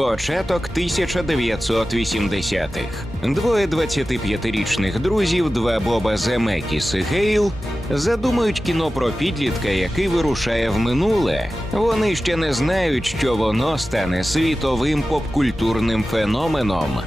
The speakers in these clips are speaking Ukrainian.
Початок 1980-х. Двоє 25-річних друзів, два Боба Земекіс і Гейл, задумують кіно про підлітка, який вирушає в минуле. Вони ще не знають, що воно стане світовим попкультурним феноменом.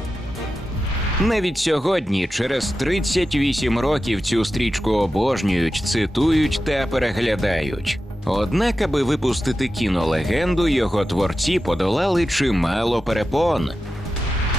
Навіть сьогодні, через 38 років, цю стрічку обожнюють, цитують та переглядають. Однак, аби випустити кінолегенду, його творці подолали чимало перепон.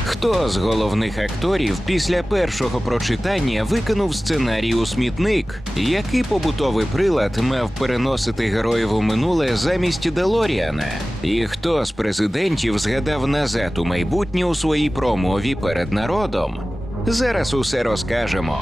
Хто з головних акторів після першого прочитання викинув сценарій у смітник? Який побутовий прилад мав переносити героїв у минуле замість Делоріана? І хто з президентів згадав назад у майбутнє у своїй промові перед народом? Зараз усе розкажемо.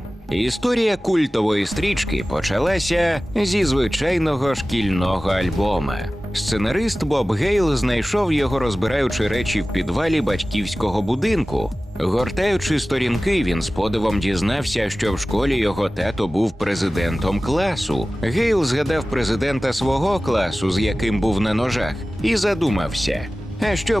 Історія культової стрічки почалася зі звичайного шкільного альбома. Сценарист Боб Гейл знайшов його, розбираючи речі в підвалі батьківського будинку. Гортаючи сторінки, він з подивом дізнався, що в школі його тато був президентом класу. Гейл згадав президента свого класу, з яким був на ножах, і задумався. А що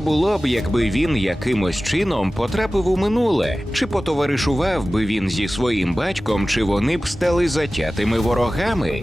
було б, якби він якимось чином потрапив у минуле? Чи потоваришував би він зі своїм батьком, чи вони б стали затятими ворогами?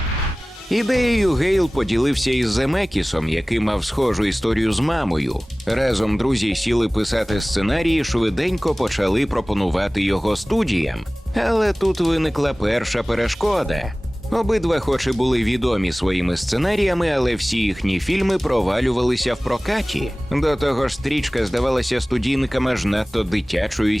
Ідеєю Гейл поділився із Земекісом, який мав схожу історію з мамою. Разом друзі сіли писати сценарії, швиденько почали пропонувати його студіям. Але тут виникла перша перешкода. Обидва, хоч і були відомі своїми сценаріями, але всі їхні фільми провалювалися в прокаті. До того ж, стрічка здавалася студійникам аж надто дитячою і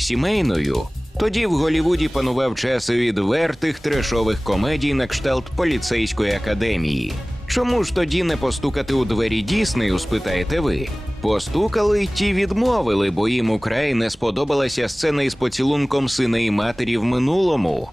сімейною. Тоді в Голівуді панував час відвертих трешових комедій на кшталт поліцейської академії. Чому ж тоді не постукати у двері Діснею, спитаєте ви? Постукали й ті відмовили, бо їм украй не сподобалася сцена із поцілунком сина і матері в минулому.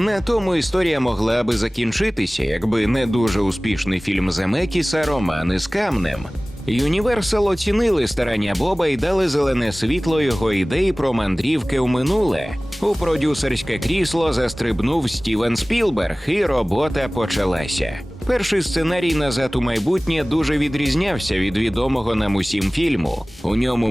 На тому історія могла би закінчитися, якби не дуже успішний фільм Земекіса Романи з камнем. Юніверсал оцінили старання Боба і дали зелене світло його ідеї про мандрівки у минуле. У продюсерське крісло застрибнув Стівен Спілберг, і робота почалася. Перший сценарій назад у майбутнє дуже відрізнявся від відомого нам усім фільму. У ньому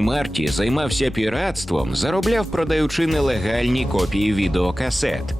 Марті займався піратством, заробляв продаючи нелегальні копії відеокасет.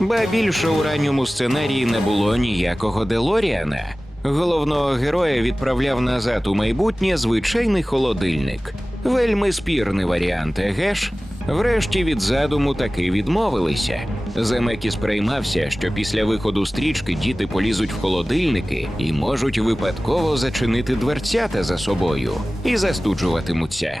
Ба більше у ранньому сценарії не було ніякого Делоріана. Головного героя відправляв назад у майбутнє звичайний холодильник. Вельми спірний варіант, еге ж? Врешті від задуму таки відмовилися. Земекіс приймався, що після виходу стрічки діти полізуть в холодильники і можуть випадково зачинити дверцята за собою і застуджуватимуться.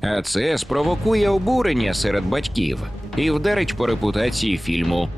А це спровокує обурення серед батьків і вдарить по репутації фільму.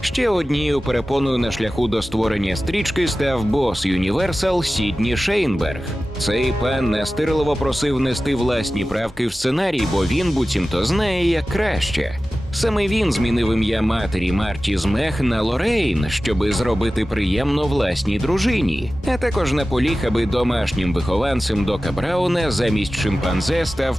Ще однією перепоною на шляху до створення стрічки став бос Юніверсал Сідні Шейнберг. Цей пан настирливо просив нести власні правки в сценарій, бо він буцімто знає як краще. Саме він змінив ім'я матері Марті Змех на Лорейн, щоби зробити приємно власній дружині, а також наполіг, аби домашнім вихованцем Дока Брауна замість шимпанзе став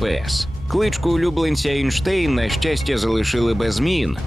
пес. Кличку улюбленця Ейнштейн, на щастя, залишили без змін.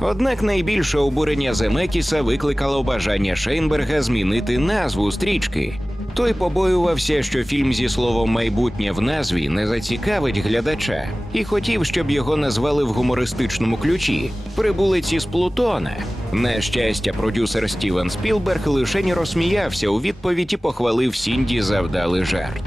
Однак найбільше обурення Земекіса викликало бажання Шейнберга змінити назву стрічки. Той побоювався, що фільм зі словом майбутнє в назві не зацікавить глядача, і хотів, щоб його назвали в гумористичному ключі прибулиці з Плутона. На щастя, продюсер Стівен Спілберг лише розсміявся у відповідь і похвалив Сінді за вдалий жарт.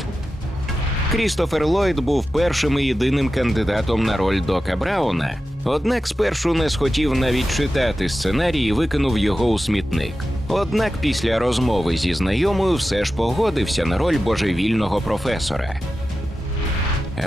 Крістофер Ллойд був першим і єдиним кандидатом на роль Дока Брауна. Однак спершу не схотів навіть читати сценарій і викинув його у смітник. Однак після розмови зі знайомою все ж погодився на роль божевільного професора.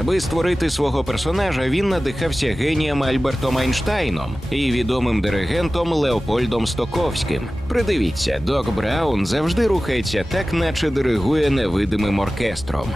Аби створити свого персонажа, він надихався генієм Альбертом Айнштайном і відомим диригентом Леопольдом Стоковським. Придивіться, Док Браун завжди рухається так, наче диригує невидимим оркестром.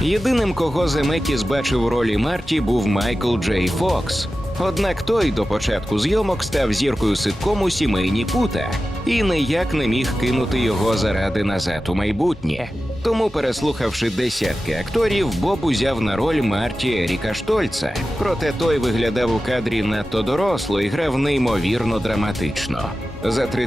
Єдиним, кого Земекіс бачив у ролі Марті, був Майкл Джей Фокс. Однак той до початку зйомок став зіркою ситкому сімейні пута і ніяк не міг кинути його заради назад у майбутнє. Тому, переслухавши десятки акторів, Боб узяв на роль Марті Еріка Штольца. Проте той виглядав у кадрі надто доросло і грав неймовірно драматично. За три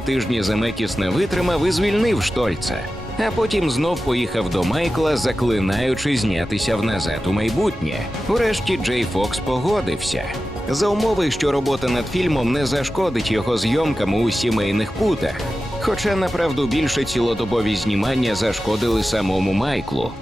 тижні Земекіс не витримав і звільнив Штольца. А потім знов поїхав до Майкла, заклинаючи знятися в назад у майбутнє. Врешті Джей Фокс погодився. За умови, що робота над фільмом не зашкодить його зйомкам у сімейних путах. Хоча, направду, більше цілодобові знімання зашкодили самому Майклу.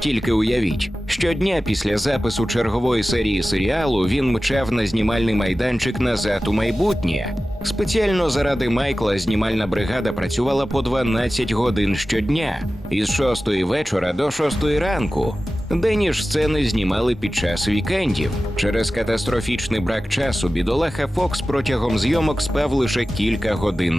Тільки уявіть, щодня після запису чергової серії серіалу він мчав на знімальний майданчик назад у майбутнє. Спеціально заради Майкла знімальна бригада працювала по 12 годин щодня, із 6 вечора до 6 ранку. Денні ж сцени знімали під час вікендів. Через катастрофічний брак часу бідолаха Фокс протягом зйомок спав лише кілька годин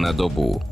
на добу.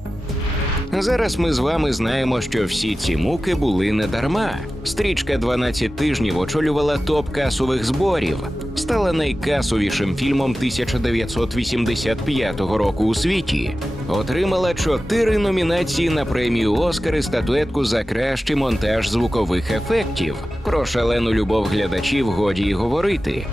Зараз ми з вами знаємо, що всі ці муки були не дарма. Стрічка «12 тижнів очолювала топ касових зборів, стала найкасовішим фільмом 1985 року у світі. Отримала чотири номінації на премію Оскар і статуетку за кращий монтаж звукових ефектів. Про шалену любов глядачів годі й говорити.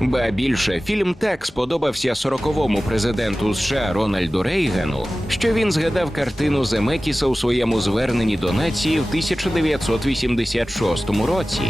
Ба більше фільм так сподобався 40-му президенту США Рональду Рейгану, що він згадав картину Земекіса у своєму зверненні до нації в 1986 році.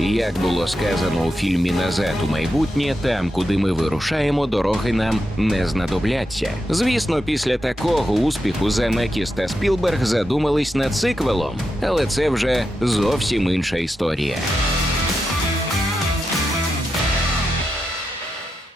Як було сказано у фільмі Назад у майбутнє, там, куди ми вирушаємо, дороги нам не знадобляться. Звісно, після такого успіху Земекіс та Спілберг задумались над сиквелом, але це вже зовсім інша історія.